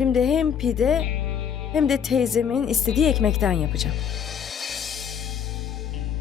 Şimdi hem pide hem de teyzemin istediği ekmekten yapacağım.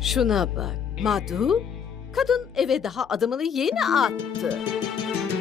Şuna bak. Madu, kadın eve daha adımını yeni attı.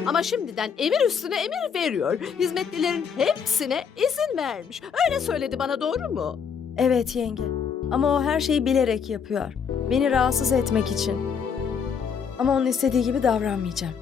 Ama şimdiden emir üstüne emir veriyor. Hizmetlilerin hepsine izin vermiş. Öyle söyledi bana doğru mu? Evet yenge. Ama o her şeyi bilerek yapıyor. Beni rahatsız etmek için. Ama onun istediği gibi davranmayacağım.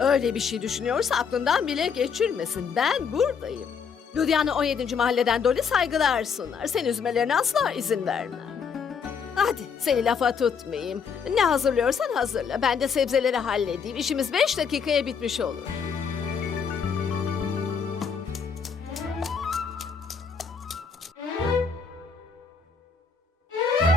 Öyle bir şey düşünüyorsa aklından bile geçirmesin. Ben buradayım. Ludiana 17. mahalleden Dolly saygılar sunar. Seni üzmelerine asla izin vermem. Hadi seni lafa tutmayayım. Ne hazırlıyorsan hazırla. Ben de sebzeleri halledeyim. İşimiz beş dakikaya bitmiş olur.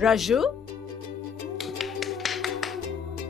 Raju,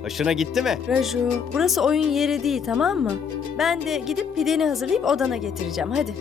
Hoşuna gitti mi? Raju, burası oyun yeri değil tamam mı? Ben de gidip pideni hazırlayıp odana getireceğim. Hadi.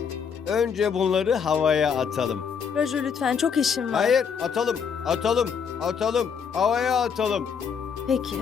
Önce bunları havaya atalım. Raju lütfen çok işim var. Hayır, atalım, atalım, atalım, havaya atalım. Peki.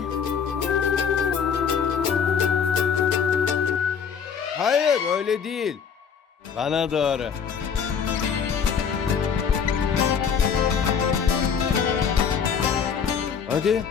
Hayır, öyle değil. Bana doğru. Hadi.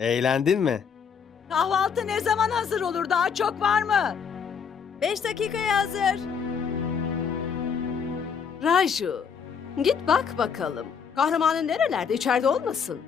Eğlendin mi? Kahvaltı ne zaman hazır olur? Daha çok var mı? Beş dakikaya hazır. Raju, git bak bakalım. Kahramanın nerelerde? İçeride olmasın.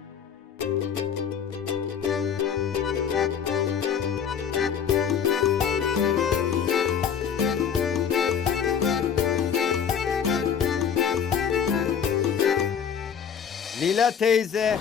Lila teyze.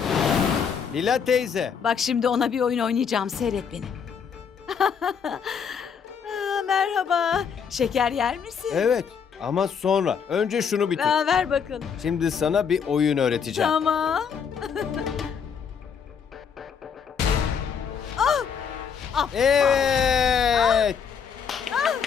Lila teyze. Bak şimdi ona bir oyun oynayacağım. Seyret beni. Aa, merhaba. Şeker yer misin? Evet ama sonra. Önce şunu bitir. Aa, ver bakalım. Şimdi sana bir oyun öğreteceğim. Tamam. Evet.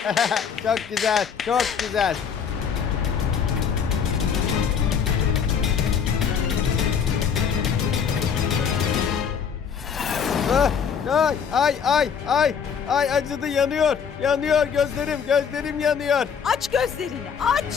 çok güzel, çok güzel. Ay, ay, ay, ay, ay acıdı, yanıyor, yanıyor gözlerim, gözlerim yanıyor. Aç gözlerini. Aç.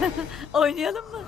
Oynayalım mı?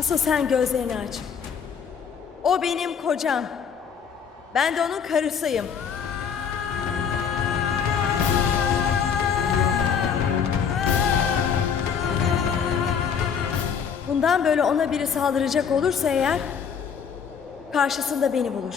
Asıl sen gözlerini aç. O benim kocam. Ben de onun karısıyım. Bundan böyle ona biri saldıracak olursa eğer karşısında beni bulur.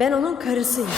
Ben onun karısıyım.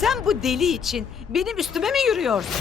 Sen bu deli için benim üstüme mi yürüyorsun?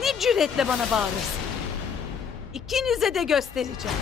Ne cüretle bana bağırırsın? İkinize de göstereceğim.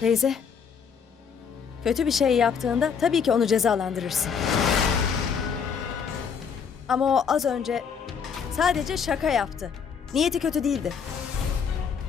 Teyze, kötü bir şey yaptığında tabii ki onu cezalandırırsın. Ama o az önce sadece şaka yaptı. Niyeti kötü değildi.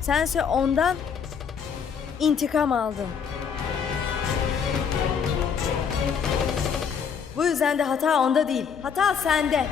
Sense ondan intikam aldın. Bu yüzden de hata onda değil. Hata sende.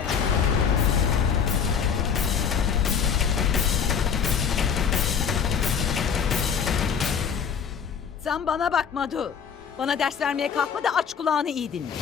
Sen bana bak Madu. Bana ders vermeye kalkma da aç kulağını iyi dinle.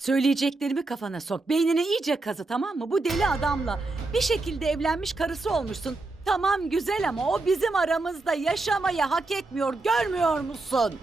Söyleyeceklerimi kafana sok. Beynine iyice kazı tamam mı? Bu deli adamla bir şekilde evlenmiş karısı olmuşsun. Tamam güzel ama o bizim aramızda yaşamayı hak etmiyor. Görmüyor musun?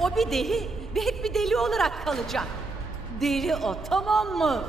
O bir deli ve hep bir deli olarak kalacak. Deli o tamam mı?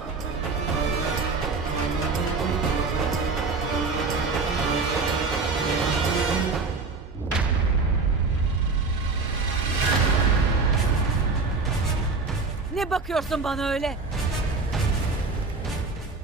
Ne bakıyorsun bana öyle?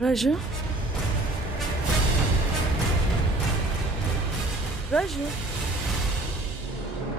Raju? Raju?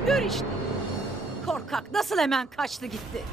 Gör işte. Korkak nasıl hemen kaçtı gitti.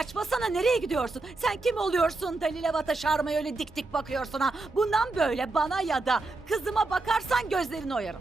Kaçmasana nereye gidiyorsun? Sen kim oluyorsun Dalilevata Şarma'ya öyle dik dik bakıyorsun ha? Bundan böyle bana ya da kızıma bakarsan gözlerini oyarım.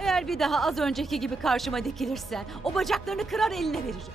Eğer bir daha az önceki gibi karşıma dikilirsen o bacaklarını kırar eline veririm.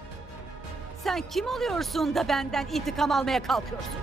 Sen kim oluyorsun da benden intikam almaya kalkıyorsun?